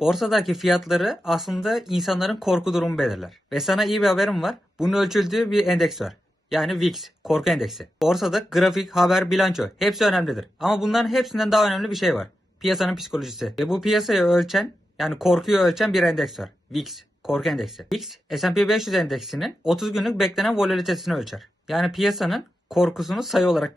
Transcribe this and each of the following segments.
Borsadaki fiyatları aslında insanların korku durumu belirler. Ve sana iyi bir haberim var. Bunun ölçüldüğü bir endeks var. Yani VIX, korku endeksi. Borsada grafik, haber, bilanço hepsi önemlidir. Ama bunların hepsinden daha önemli bir şey var. Piyasanın psikolojisi. Ve bu piyasayı ölçen, yani korkuyu ölçen bir endeks var. VIX, korku endeksi. VIX, S&P 500 endeksinin 30 günlük beklenen volatilitesini ölçer. Yani piyasanın korkusunu sayı olarak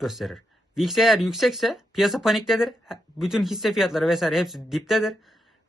gösterir. VIX eğer yüksekse piyasa paniktedir. Bütün hisse fiyatları vesaire hepsi diptedir.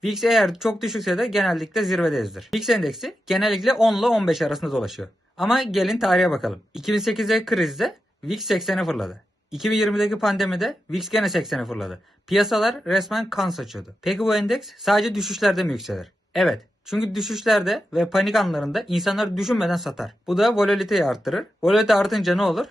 VIX eğer çok düşükse de genellikle zirvedeyizdir. VIX endeksi genellikle 10 ile 15 arasında dolaşıyor. Ama gelin tarihe bakalım. 2008'deki krizde VIX 80'e fırladı. 2020'deki pandemide VIX gene 80'e fırladı. Piyasalar resmen kan saçıyordu. Peki bu endeks sadece düşüşlerde mi yükselir? Evet. Çünkü düşüşlerde ve panik anlarında insanlar düşünmeden satar. Bu da volatiliteyi arttırır. Volatilite artınca ne olur?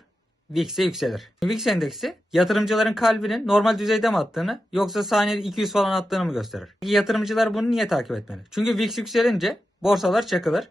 VIX'e yükselir. VIX endeksi yatırımcıların kalbinin normal düzeyde mi attığını yoksa saniyede 200 falan attığını mı gösterir? Peki yatırımcılar bunu niye takip etmeli? Çünkü VIX yükselince borsalar çakılır.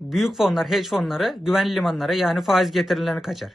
Büyük fonlar, hedge fonları güvenli limanlara yani faiz getirilerini kaçar.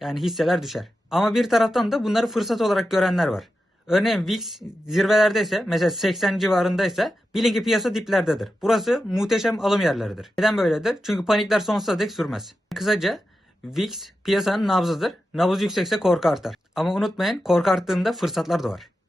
Yani hisseler düşer. Ama bir taraftan da bunları fırsat olarak görenler var. Örneğin VIX zirvelerdeyse mesela 80 civarındaysa bilin ki piyasa diplerdedir. Burası muhteşem alım yerleridir. Neden böyledir? Çünkü panikler sonsuza dek sürmez. Kısaca VIX piyasanın nabzıdır. Nabız yüksekse korku artar. Ama unutmayın korku arttığında fırsatlar da var.